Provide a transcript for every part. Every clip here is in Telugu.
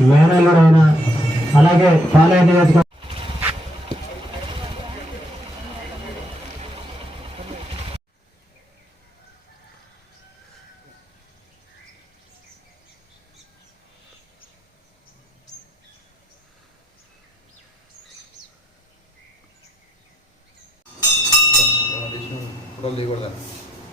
మేనల్లుడు అయిన అలాగే పాలయ నియోజక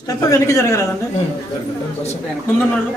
స్టెప్ వెనక్కి జరగలేదండి ముందున్నోళ్ళు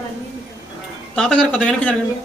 తాతగారు కొద్దిగా వెనక్కి జరగండి.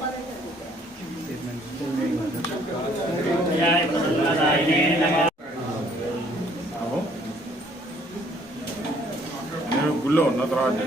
నేను గుళ్ళో ఉన్న తర్వాత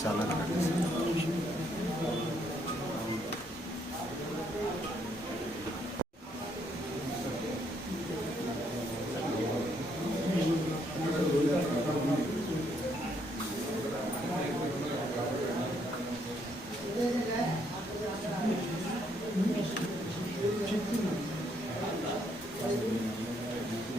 చాలా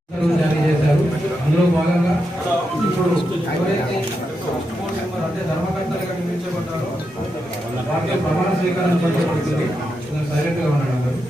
ఉత్తర్వులు జారీ చేశారు అందులో భాగంగా ఇప్పుడు ఎవరైతే అంటే ధర్మకర్తలుగా నియమించబడ్డారో వారికి ప్రమాణ స్వీకారం చేయబడుతుంది సైలెంట్గా ఉన్నాడు అందరూ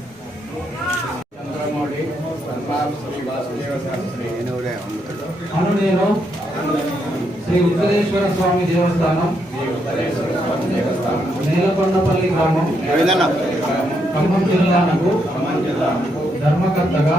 చంద్రమౌళి సన్మాన్ శ్రీ వాసుదేవ శాస్త్రి అను నేను శ్రీ ఉత్తరేశ్వర స్వామి దేవస్థానం నేలకొండపల్లి గ్రామం ఖమ్మం జిల్లాకు ధర్మకర్తగా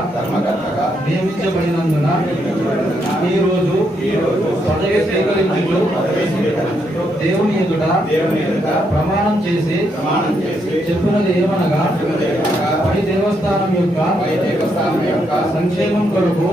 నియమించబడినందున ఈ రోజు పదవి స్వీకరించుటకు దేవుని ఎదుట ప్రమాణం చేసి చెప్పినది ఏమనగా పై దేవస్థానం యొక్క సంక్షేమం కొరకు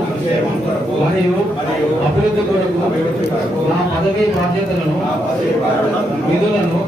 మరియు అభివృద్ధి కొరకు నా పదవి బాధ్యతలను విధులను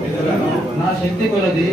నా శక్తి కొలది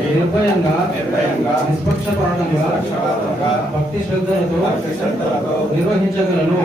నిర్భయంగా నిష్పక్షపాతంగా భక్తి శ్రద్ధలతో నిర్వహించగలను.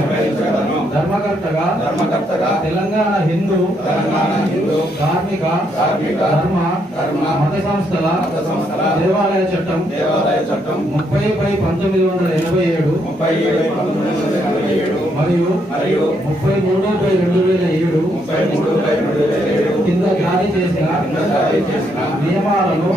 ధర్మకర్తగా తెలంగాణ హిందూ ధార్మిక ధర్మ మత సంస్థల దేవాలయ చట్టం ముప్పై బై పంతొమ్మిది వందల ఎనభై ఏడు మరియు ముప్పై మూడు బై రెండు వేల ఏడు జారీ చేసిన నియమాలను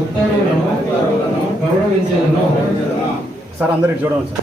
ఉత్తర్వులను గౌరవించలను సార్ అందరికి చూడండి సార్.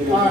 ప్రమాణ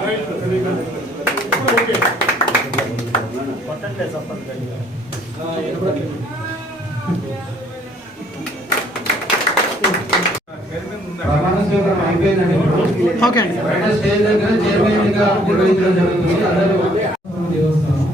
స్వీకారం అయిపోయిందండి. ఇప్పుడు ఓకే అండి. బయట స్టేజ్ దగ్గర చైర్మన్గా నిర్వహించడం జరుగుతుంది. అందరూ దేవస్థానం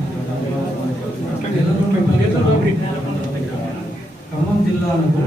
ఖమ్మం జిల్లాలకు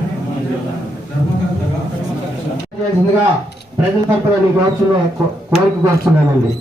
ధర్మకర్తగా ప్రజల తరపున మీకు కోరిక కోరుచున్నానండి.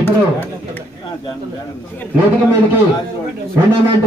ఇప్పుడు వేదిక మీదకి ఎండోమెంట్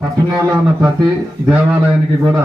పట్టణాల్లో ఉన్న ప్రతి దేవాలయానికి కూడా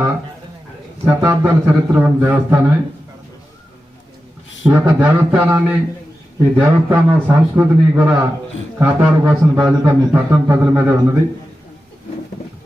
శతాబ్దాల చరిత్ర ఉన్న దేవస్థానమే. ఈ యొక్క దేవస్థానాన్ని ఈ దేవస్థానం సంస్కృతిని కూడా కాపాడుకోవాల్సిన బాధ్యత మీ పట్టణ ప్రజల మీద ఉన్నది.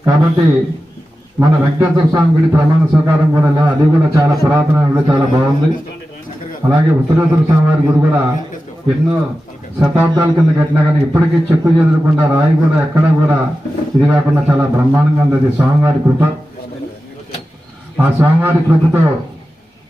కాబట్టి మన వెంకటేశ్వర స్వామి గుడి ప్రమాణ స్వీకారం కూడా అది కూడా చాలా పురాతన చాలా బాగుంది. అలాగే ఉత్తరేశ్వర స్వామి వారి గుడి కూడా ఎన్నో శతాబ్దాల కింద కట్టినా కానీ ఇప్పటికీ చెక్కు చెదరకుండా రాయి కూడా ఎక్కడ కూడా ఇది కాకుండా చాలా బ్రహ్మాండంగా ఉంది. స్వామివారి కృప. ఆ స్వామివారి కృపతో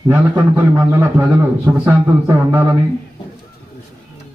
నేలకొండపల్లి మండల ప్రజలు సుఖశాంతులతో ఉండాలని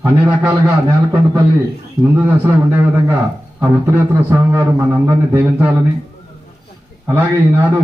అన్ని రకాలుగా నేలకొండపల్లి ముందు దశలో ఉండే విధంగా ఆ ఉత్తరేతర స్వామివారు మనందరినీ దీవించాలని అలాగే ఈనాడు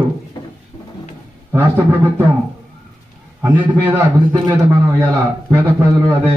రాష్ట్ర ప్రభుత్వం అన్నిటి మీద అభివృద్ధి మీద మనం ఇలా పేద ప్రజలు అదే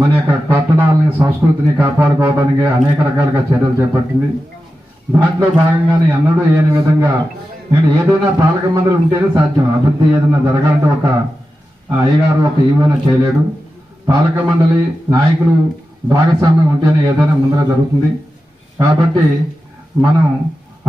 మన యొక్క పట్టణాలని సంస్కృతిని కాపాడుకోవడానికి అనేక రకాలుగా చర్యలు చేపట్టింది. దాంట్లో భాగంగానే ఎన్నడూ లేని విధంగా నేను ఏదైనా పాలక మండలి ఉంటేనే సాధ్యం. అభివృద్ధి ఏదైనా జరగాలంటే ఒక అయ్యగారు ఒక ఈవోన చేయలేడు. పాలక మండలి నాయకులు భాగస్వామ్యం ఉంటేనే ఏదైనా ముందర జరుగుతుంది. కాబట్టి మనం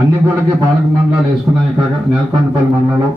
అన్ని గుళ్ళకి పాలక మండలాలు వేసుకున్నాం ఇక్కడ నేలకొండపల్లి మండలంలో.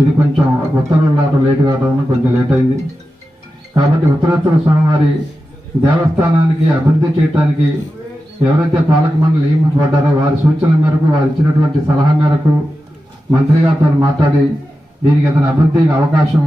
ఇది కొంచెం ఉత్తర్వులు రావడం లేట్ కావడం కొంచెం లేట్ అయింది. కాబట్టి ఉత్తరోత్తర స్వామివారి దేవస్థానానికి అభివృద్ధి చేయడానికి ఎవరైతే పాలక మండలి నియమించబడ్డారో వారి సూచనల మేరకు వారు ఇచ్చినటువంటి సలహా మేరకు మంత్రి గారితో మాట్లాడి దీనికి అతని అభివృద్ధికి అవకాశం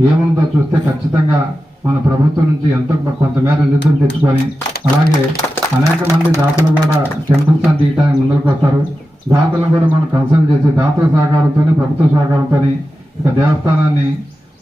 ఏముందో చూస్తే ఖచ్చితంగా మన ప్రభుత్వం నుంచి ఎంతో కొంతమేర నిధులు తెచ్చుకొని అలాగే అనేక మంది దాతలు కూడా టెంపుల్స్ అని తీయటానికి ముందుకు వస్తారు. దాతలను కూడా మనం కన్సల్ట్ చేసి దాతల సహకారంతో ప్రభుత్వ సహకారంతో ఇక దేవస్థానాన్ని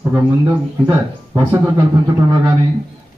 ఒక ముందు అంటే వసతులు కల్పించడంలో కానీ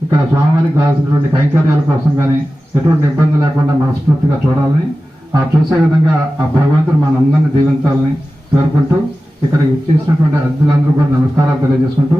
ఇక్కడ స్వామివారికి కావాల్సినటువంటి కైంకర్యాల కోసం కానీ ఎటువంటి ఇబ్బంది లేకుండా మనస్ఫూర్తిగా చూడాలని ఆ చూసే విధంగా ఆ భగవంతుడు మనందరినీ దీవించాలని కోరుకుంటూ ఇక్కడ ఇచ్చేసినటువంటి అతిథులందరూ కూడా నమస్కారాలు తెలియజేసుకుంటూ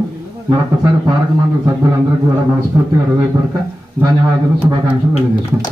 మరొకసారి పారక మండలి సభ్యులందరికీ కూడా మనస్ఫూర్తిగా హృదయపూర్వక ధన్యవాదాలు శుభాకాంక్షలు తెలియజేసుకుంటాను